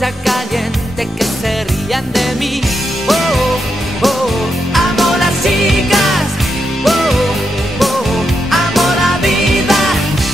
caliente que se rían de mí. Oh, oh, oh, amo las chicas. Oh, oh, oh, amo la vida.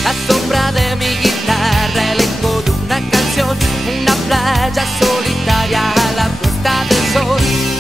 La sombra de mi guitarra, el eco de una canción, una playa solitaria a la puesta del sol.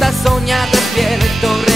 esta soñada despierto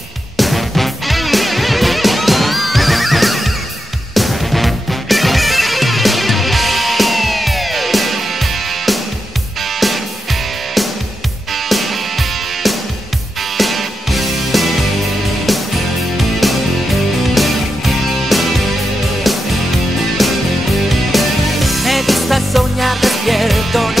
abierto.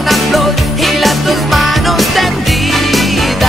una flor y las dos manos tendidas.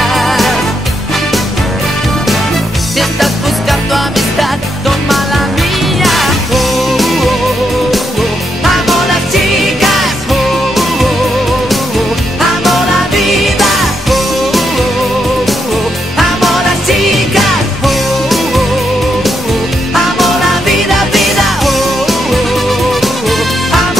Si estás buscando amistad,